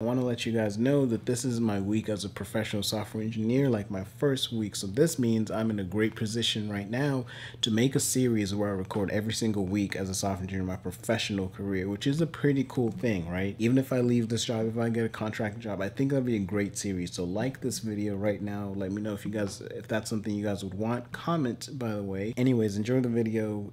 I want to let you guys know that this is my week as a professional software engineer, like my first week. So this means I'm in a great position right now to make a series where I record every single week as a software engineer in my professional career, which is a pretty cool thing, right? Even if I leave this job, if I get a contract job, I think that'd be a great series. So like this video right now. Let me know if you guys, if that's something you guys would want. Comment, by the way. Anyways, enjoy the video.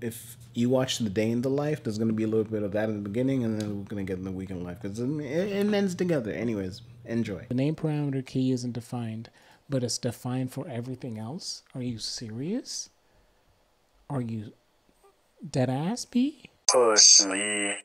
If you watch the day in the life, there's going to be a little bit of that in the beginning, and then we're going to get in the week in life because it, it ends together together. Anyways, enjoy. The name parameter key isn't defined, but it's defined for everything else. Are you serious? Are you dead ass B? Push me,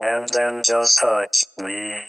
and then just touch me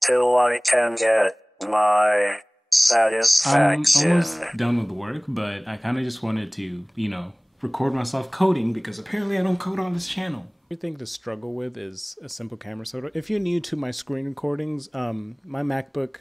till I can get my satisfaction. I'm almost done with the work, but I kind of just wanted to, you know, record myself coding because apparently I don't code on this channel. Everything to struggle with is a simple camera. So if you're new to my screen recordings, um, my MacBook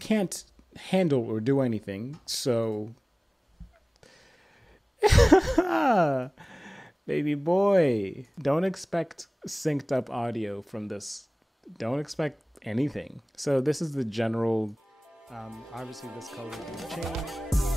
can't handle or do anything. So, baby boy, don't expect synced up audio from this. Don't expect anything. So this is the general. Um, obviously, this color is going to change.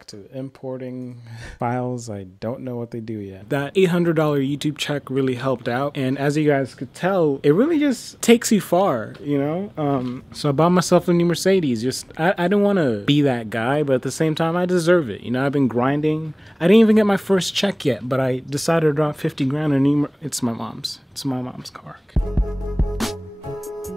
Back to importing files. I don't know what they do yet. That $800 YouTube check really helped out. And as you guys could tell, it really just takes you far, you know? Um, so I bought myself a new Mercedes. Just, I, I didn't want to be that guy, but at the same time, I deserve it. You know, I've been grinding. I didn't even get my first check yet, but I decided to drop 50 grand on new, it's my mom's. It's my mom's car.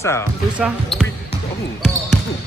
Freestyle. Freestyle? Oh.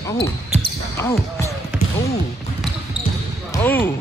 Oh. Oh. Oh. Oh.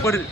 What is...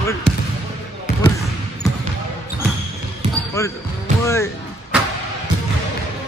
What... What... What is... What...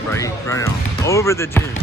Right, right now. Over the gym.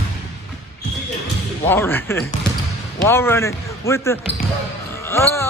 While running. While running with the... Uh,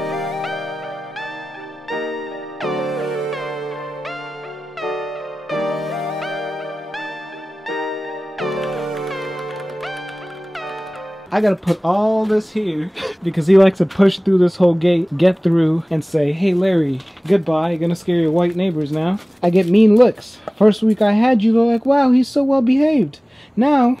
I gotta put all this here because he likes to push through this whole gate, get through, and say, Hey Larry, goodbye, gonna scare your white neighbors now. I get mean looks. First week I had you, they're like, wow, he's so well behaved. Now,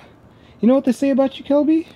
you know what they say about you, Kelby?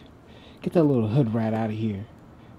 Get that little hood rat out of here.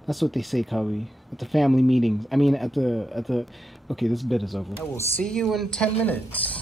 That's what they say, Kelby. At the family meetings. I mean, at the, at the, okay, this bit is over. I will see you in 10 minutes.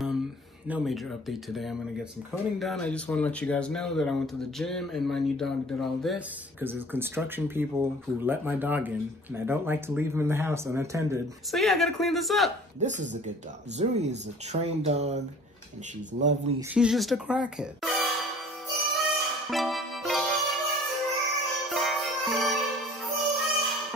Um, no major update today. I'm gonna get some coding done. I just wanna let you guys know that I went to the gym and my new dog did all this because there's construction people who let my dog in and I don't like to leave him in the house unattended. So yeah, I gotta clean this up. This is a good dog. Zuri is a trained dog and she's lovely. She's just a crackhead.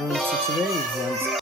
Okay, um, so today is Wednesday.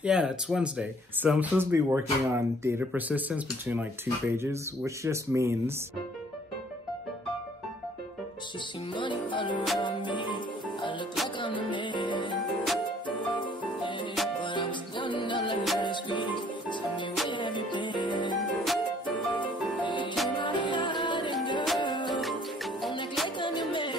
Yeah, it's Wednesday. So I'm supposed to be working on data persistence between like two pages, which just means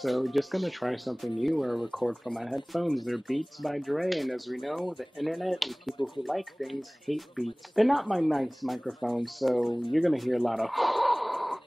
So just gonna try something new I record from my headphones. They're Beats by Dre, and as we know, the internet and people who like things hate beats. They're not my nice microphones, so you're gonna hear a lot of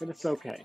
but it's okay.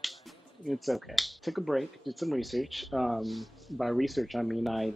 It's okay. Took a break, did some research. Um, by research, I mean I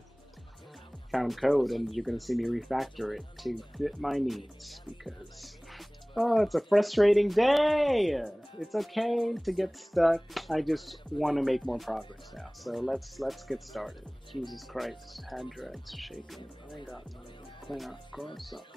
found code, and you're gonna see me refactor it to fit my needs because Oh, it's a frustrating day. It's okay to get stuck. I just want to make more progress now. So let's let's get started. Jesus Christ, hand drags shaking. I ain't got nothing. Clean up, cross up.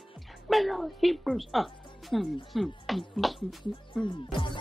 Man, Hebrews up. Mm, mm, mm, mm, mm, mm, mm.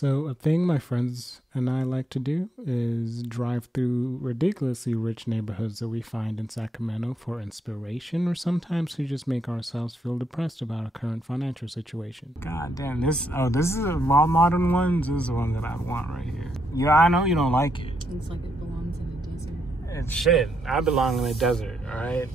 So, a thing my friends and I like to do is drive through ridiculously rich neighborhoods that we find in Sacramento for inspiration, or sometimes to just make ourselves feel depressed about our current financial situation. God damn, this oh, this is a raw modern one. This is the one that I want right here. Yeah, I know you don't like it. Looks like it belongs in a desert. And shit, I belong in a desert, all right?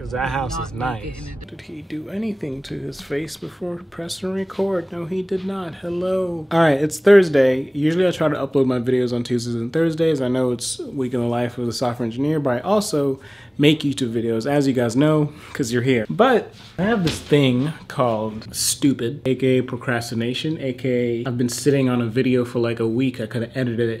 Because that house is nice. it in a- Did he do anything to his face before pressing record? No, he did not. Hello. All right, it's Thursday. Usually I try to upload my videos on Tuesdays and Thursdays. I know it's week in the life of a software engineer, but I also make YouTube videos, as you guys know, because you're here. But I have this thing called stupid, aka procrastination, aka I've been sitting on a video for like a week. I could have edited it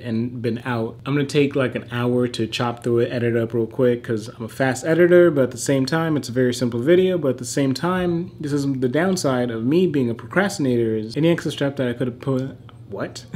and been out. I'm gonna take like an hour to chop through it, edit it up real quick, because I'm a fast editor, but at the same time, it's a very simple video. But at the same time, this is the downside of me being a procrastinator is any extra step that I could have put. What?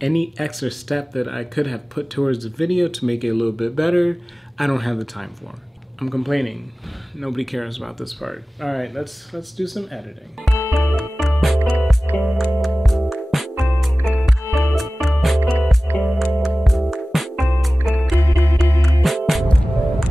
any extra step that I could have put towards the video to make it a little bit better, I don't have the time for. I'm complaining. Nobody cares about this part. All right, let's let's do some editing.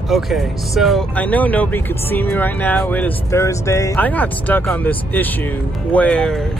Okay, so I know nobody could see me right now. It is Thursday. I got stuck on this issue where.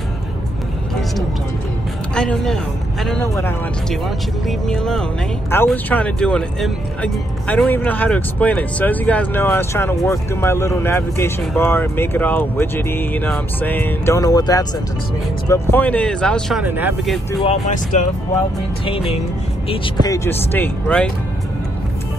Please stop talking. I don't know. I don't know what I want to do. I want you leave me alone, eh? I was trying to do an. and I, I don't even know how to explain it. So, as you guys know, I was trying to work through my little navigation bar and make it all widgety, you know what I'm saying? Don't know what that sentence means. But, point is, I was trying to navigate through all my stuff while maintaining each page's state, right?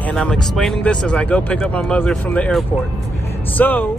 and I'm explaining this as I go pick up my mother from the airport. So,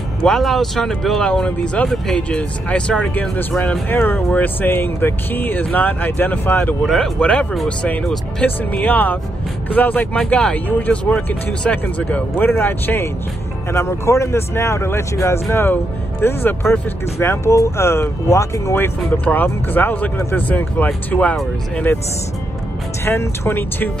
while I was trying to build out one of these other pages, I started getting this random error where it's saying the key is not identified or whatever, it was saying. It was pissing me off because I was like, my guy, you were just working two seconds ago. What did I change? And I'm recording this now to let you guys know this is a perfect example of walking away from the problem because I was looking at this thing for like two hours and it's 10:22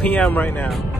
p.m. right now.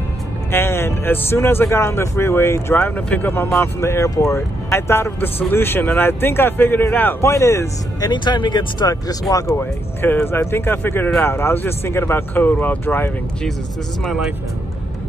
And as soon as I got on the freeway, driving to pick up my mom from the airport, I thought of the solution and I think I figured it out. Point is, anytime you get stuck, just walk away because I think I figured it out. I was just thinking about code while driving. Jesus, this is my life now.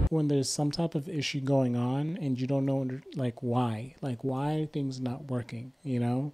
When there's some type of issue going on and you don't know, like, why, like, why things not working, you know?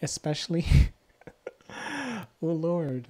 Especially, oh Lord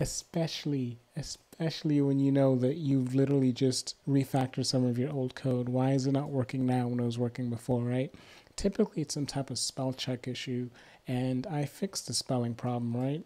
especially especially when you know that you've literally just refactored some of your old code. Why is it not working now when it was working before right? Typically it's some type of spell check issue and i fixed the spelling problem right?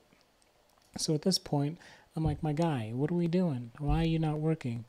So at this point i'm like my guy what are we doing? Why are you not working?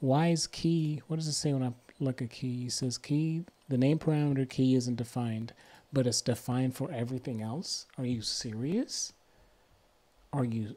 Why is key what does it say when i look at key? It says key the name parameter key isn't defined but it's defined for everything else? Are you serious? Are you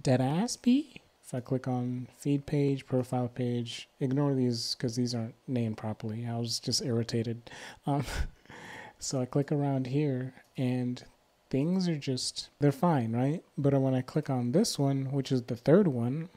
dead ass be if I click on feed page, profile page, ignore these because these aren't named properly. I was just irritated. Um, so I click around here and things are just, they're fine, right? But when I click on this one, which is the third one,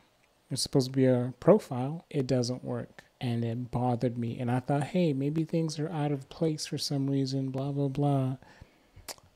it's supposed to be a profile, it doesn't work. And it bothered me. And I thought, hey, maybe things are out of place for some reason, blah, blah, blah.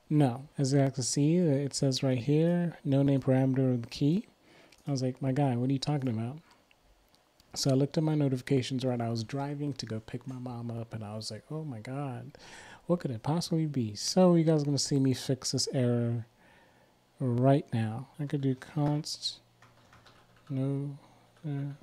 No, as you can see, it says right here, no name parameter of the key. I was like, my guy, what are you talking about? So I looked at my notifications right. I was driving to go pick my mom up, and I was like, oh my god, what could it possibly be? So you guys are gonna see me fix this error right now. I could do const no. Uh,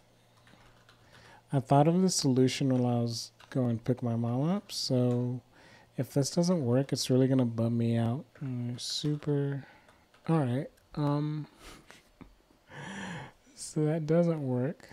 I thought of the solution while I was going to pick my mom up. So if this doesn't work, it's really gonna bum me out. Uh, super. All right. Um. so that doesn't work.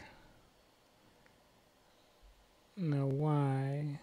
Now why?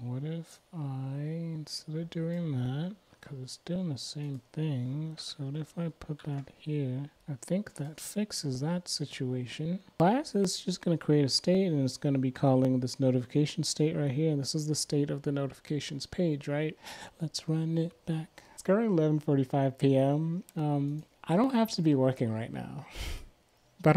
What if I instead of doing that, because it's doing the same thing. So if I put that here, I think that fixes that situation. Class is just going to create a state and it's going to be calling this notification state right here. This is the state of the notifications page, right? Let's run it back. It's currently 11.45 p.m. Um, I don't have to be working right now, but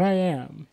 I am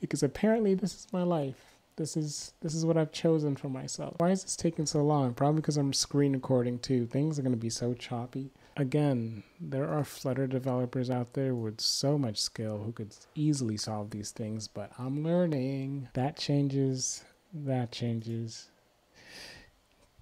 because apparently this is my life. This is this is what I've chosen for myself. Why is this taking so long? Probably because I'm screen recording too. Things are going to be so choppy. Again, there are Flutter developers out there with so much skill who could easily solve these things, but I'm learning. That changes, that changes,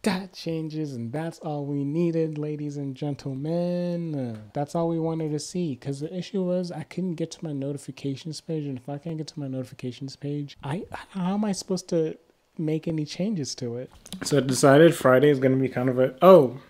that changes, and that's all we needed, ladies and gentlemen. That's all we wanted to see. Because the issue was I couldn't get to my notifications page, and if I can't get to my notifications page, I how am I supposed to make any changes to it? So I decided Friday is going to be kind of a oh,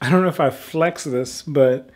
I don't know if I flex this, but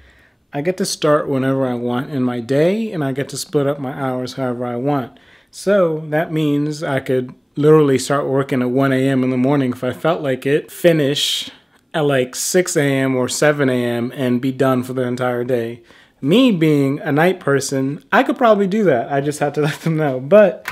I get to start whenever I want in my day, and I get to split up my hours however I want. So that means I could literally start working at 1 a.m. in the morning if I felt like it, finish at like 6 a.m. or 7 a.m. and be done for the entire day. Me being a night person, I could probably do that. I just had to let them know. But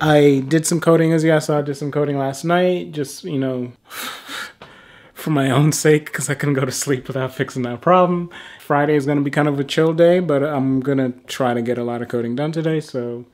I did some coding, as you guys saw, I did some coding last night, just, you know, for my own sake, because I couldn't go to sleep without fixing that problem. Friday is going to be kind of a chill day, but I'm going to try to get a lot of coding done today. So,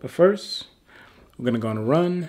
but first, we're going to go on a run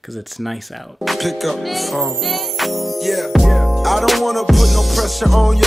because it's nice out. Pick up the phone. Yeah, I don't wanna put no pressure on you.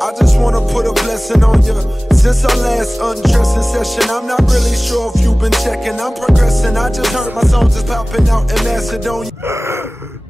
I just wanna put a blessing on you. Since our last undressing session, I'm not really sure if you've been checking. I'm progressing. I just heard my songs is popping out in Macedonia. I'm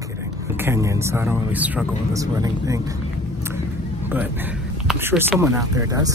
kidding. I'm Kenyan, so I don't really struggle with this wedding thing. But I'm sure someone out there does.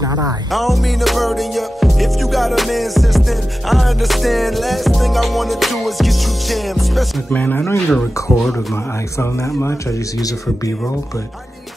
It's just not I. I don't mean to burden you. If you got a man since then, I understand. Last thing I wanna do is get you jammed. Especially Look, man, I don't even record with my iPhone that much. I just use it for B-roll, but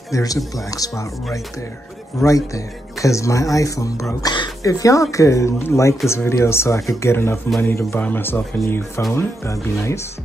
there's a black spot right there. Right there. Because my iPhone broke. if y'all could like this video so I could get enough money to buy myself a new phone, that'd be nice.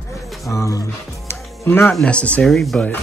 Um, not necessary, but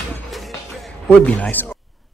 would be nice.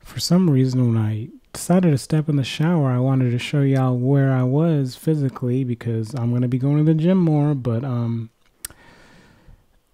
For some reason, when I decided to step in the shower, I wanted to show y'all where I was physically because I'm gonna be going to the gym more. But um,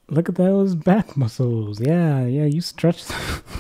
look at those back muscles. Yeah, yeah, you stretch.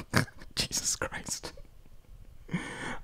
Jesus Christ.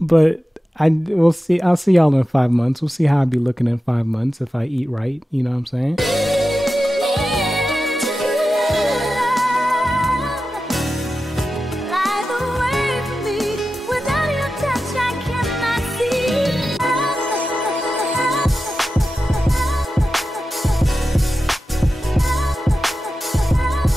But I we'll see. I'll see y'all in five months. We'll see how I be looking in five months if I eat right. You know what I'm saying?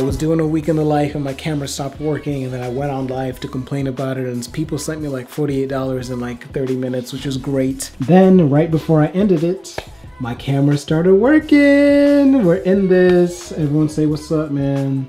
I was doing a week in the life and my camera stopped working and then I went on live to complain about it and people sent me like $48 in like 30 minutes, which was great. Then right before I ended it, my camera started working. We're in this. Everyone say what's up, man.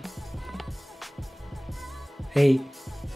Hey,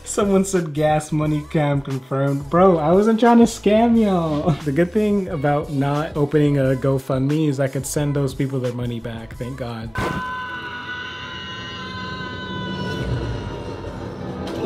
someone said gas money cam confirmed. Bro, I wasn't trying to scam y'all. The good thing about not opening a GoFundMe is I could send those people their money back, thank God.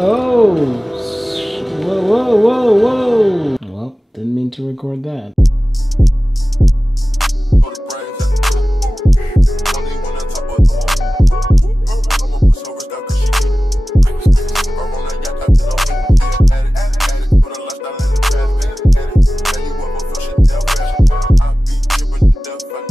Oh, whoa, whoa, whoa, whoa. Well, didn't mean to record that.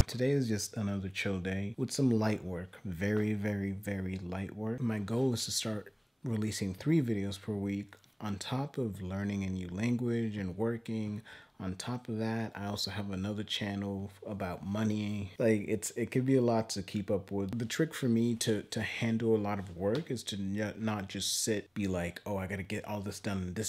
Today is just another chill day with some light work. Very, very, very light work. My goal is to start releasing three videos per week on top of learning a new language and working. On top of that i also have another channel about money. Like it's it could be a lot to keep up with. The trick for me to to handle a lot of work is to not just sit be like oh i gotta get all this done in this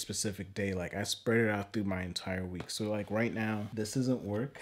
specific day. Like i spread it out through my entire week. So like right now this isn't work.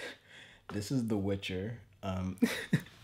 This is the witcher. Um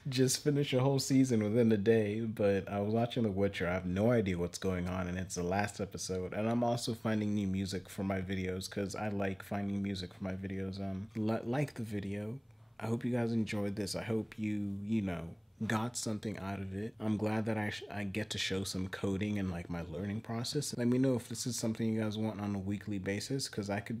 just finished a whole season within a day, but I was watching The Witcher. I have no idea what's going on, and it's the last episode. And I'm also finding new music for my videos because I like finding music for my videos. Um, li- like the video. I hope you guys enjoyed this. I hope you, you know, got something out of it. I'm glad that I, I get to show some coding and like my learning process. Let me know if this is something you guys want on a weekly basis because I could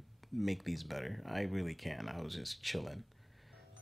make these better. I really can. I was just chilling.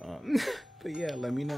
Um, but yeah, let me know.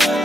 Bye.